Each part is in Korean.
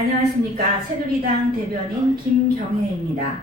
안녕하십니까. 새누리당 대변인 김경혜입니다.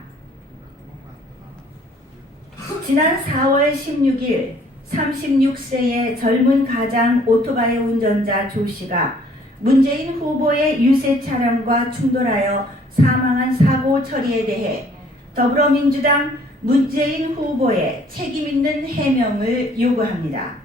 지난 4월 16일 36세의 젊은 가장 오토바이 운전자 조 씨가 문재인 후보의 유세 차량과 충돌하여 사망한 사고 처리에 대해 더불어민주당 문재인 후보의 책임 있는 해명을 요구합니다.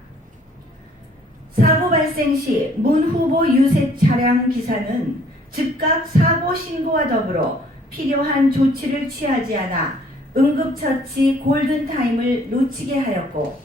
사고 발생 시 문 후보 유세 차량 기사는 즉각 사고 신고와 더불어 필요한 조치를 취하지 않아 응급처치 골든타임을 놓치게 하였고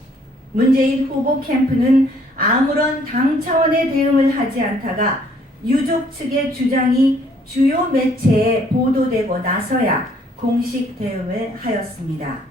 문재인 후보 캠프는 아무런 당 차원의 대응을 하지 않다가 유족 측의 주장이 주요 매체에 보도되고 나서야 공식 대응을 하였습니다.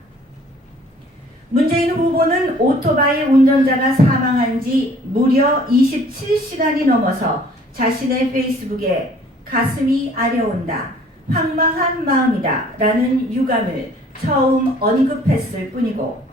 문재인 후보는 오토바이 운전자가 사망한 지 무려 27시간이 넘어서 자신의 페이스북에 가슴이 아려온다. 황망한 마음이다. 라는 유감을 처음 언급했을 뿐이고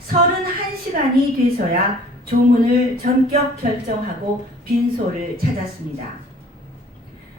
31시간이 돼서야 조문을 전격 결정하고 빈소를 찾았습니다.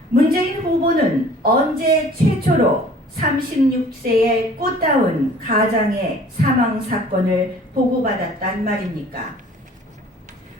문재인 후보는 언제 최초로 36세의 꽃다운 가장의 사망 사건을 보고받았단 말입니까?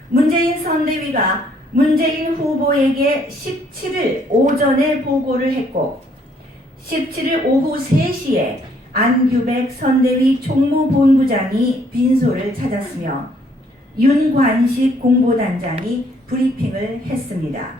문재인 선대위가 문재인 후보에게 17일 오전에 보고를 했고 17일 오후 3시에 안규백 선대위 총무본부장이 빈소를 찾았으며 윤관식 공보단장이 브리핑을 했습니다.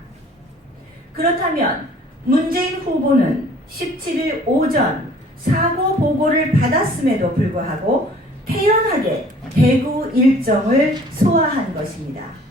그렇다면 문재인 후보는 17일 오전 사고 보고를 받았음에도 불구하고 태연하게 대구 일정을 소화한 것입니다.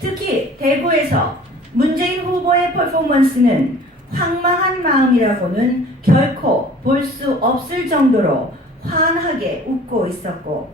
특히 대구에서 문재인 후보의 퍼포먼스는 황망한 마음이라고는 결코 볼 수 없을 정도로 환하게 웃고 있었고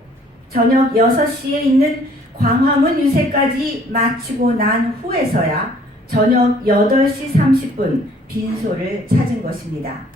저녁 6시에 있는 광화문 유세까지 마치고 난 후에서야 저녁 8시 30분 빈소를 찾은 것입니다.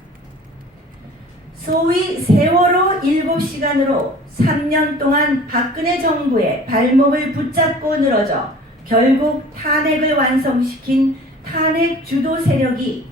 소위 세월호 7시간으로 3년 동안 박근혜 정부의 발목을 붙잡고 늘어져 결국 탄핵을 완성시킨 탄핵 주도 세력이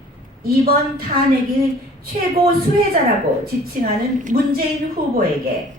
이번 탄핵의 최고 수혜자라고 지칭하는 문재인 후보에게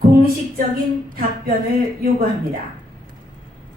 공식적인 답변을 요구합니다.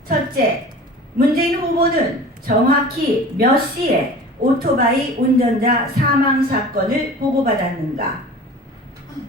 첫째, 문재인 후보는 정확히 몇 시에 오토바이 운전자 사망 사건을 보고받았는가?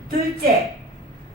둘째,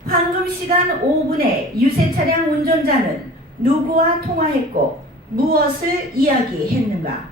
황금 시간 5분에 유세 차량 운전자는 누구와 통화했고 무엇을 이야기했는가?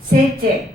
셋째,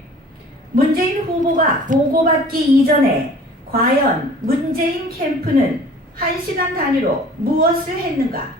문재인 후보가 보고받기 이전에 과연 문재인 캠프는 1시간 단위로 무엇을 했는가?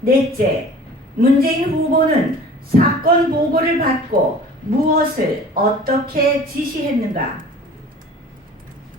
넷째, 문재인 후보는 사건 보고를 받고 무엇을 어떻게 지시했는가?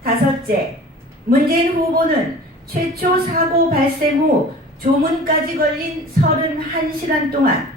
다섯째, 문재인 후보는 최초 사고 발생 후 조문까지 걸린 31시간 동안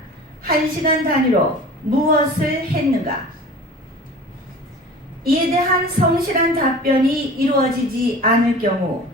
1시간 단위로 무엇을 했는가? 이에 대한 성실한 답변이 이루어지지 않을 경우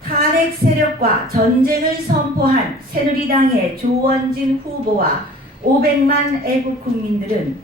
탄핵 세력과 전쟁을 선포한 새누리당의 조원진 후보와 500만 애국 국민들은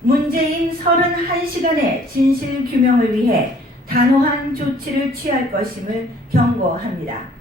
문재인 31시간의 진실 규명을 위해 단호한 조치를 취할 것임을 경고합니다.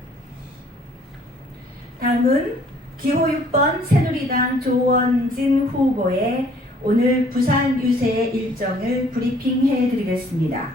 다음은 기호 6번 새누리당 조원진 후보의 오늘 부산 유세의 일정을 브리핑해 드리겠습니다.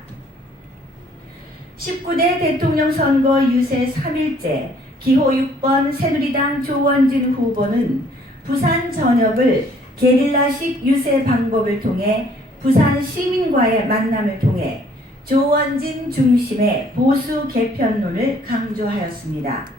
19대 대통령 선거 유세 3일째 기호 6번 새누리당 조원진 후보는 부산 전역을 게릴라식 유세 방법을 통해 부산 시민과의 만남을 통해 조원진 중심의 보수 개편론을 강조하였습니다.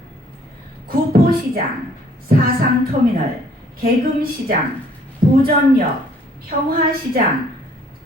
구포시장, 사상터미널, 개금시장, 보전역, 평화시장,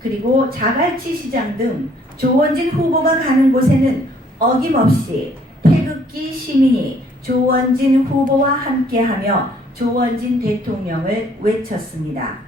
그리고 자갈치 시장 등 조원진 후보가 가는 곳에는 어김없이 태극기 시민이 조원진 후보와 함께하며 조원진 대통령을 외쳤습니다.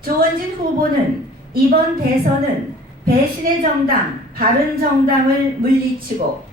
조원진 후보는 이번 대선은 배신의 정당, 바른 정당을 물리치고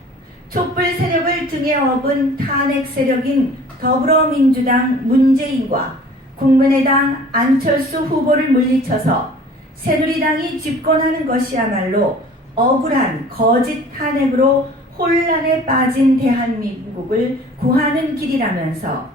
촛불 세력을 등에 업은 탄핵 세력인 더불어민주당 문재인과 국민의당 안철수 후보를 물리쳐서 새누리당이 집권하는 것이야말로 억울한 거짓 탄핵으로 혼란에 빠진 대한민국을 구하는 길이라면서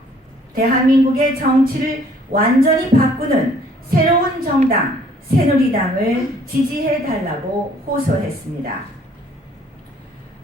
대한민국의 정치를 완전히 바꾸는 새로운 정당 새누리당을 지지해 달라고 호소했습니다.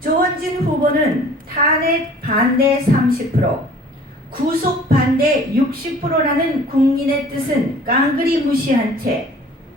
조원진 후보는 탄핵 반대 30%, 구속 반대 60%라는 국민의 뜻은 깡그리 무시한 채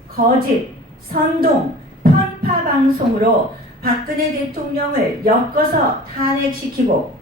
거짓, 선동, 편파 방송으로 박근혜 대통령을 엮어서 탄핵시키고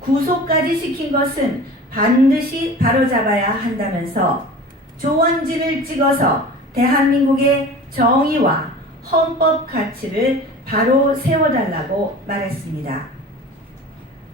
구속까지 시킨 것은 반드시 바로잡아야 한다면서 조원진을 찍어서 대한민국의 정의와 헌법 가치를 바로 세워달라고 말했습니다.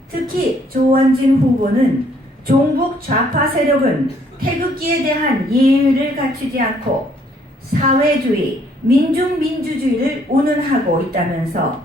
특히 조원진 후보는 종북 좌파 세력은 태극기에 대한 예의를 갖추지 않고 사회주의, 민중민주주의를 운운하고 있다면서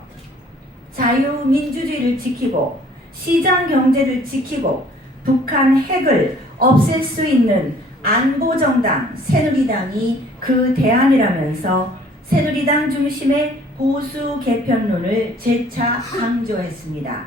자유민주주의를 지키고 시장 경제를 지키고 북한 핵을 없앨 수 있는 안보정당 새누리당이 그 대안이라면서 새누리당 중심의 보수 개편론을 재차 강조했습니다.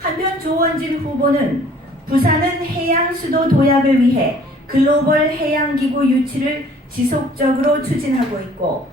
한편 조원진 후보는 부산은 해양 수도 도약을 위해 글로벌 해양기구 유치를 지속적으로 추진하고 있고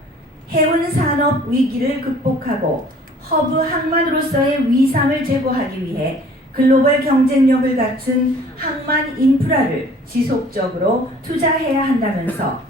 해운 산업 위기를 극복하고 허브 항만으로서의 위상을 제고하기 위해 글로벌 경쟁력을 갖춘 항만 인프라를 지속적으로 투자해야 한다면서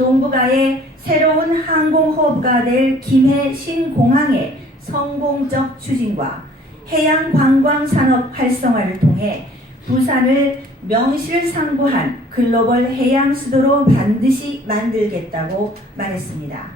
동북아의 새로운 항공 허브가 될 김해 신공항의 성공적 추진과 해양 관광 산업 활성화를 통해 부산을 명실상부한 글로벌 해양 수도로 반드시 만들겠다고 말했습니다.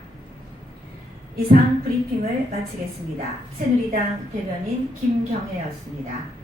이상 브리핑을 마치겠습니다. 새누리당 대변인 김경혜였습니다.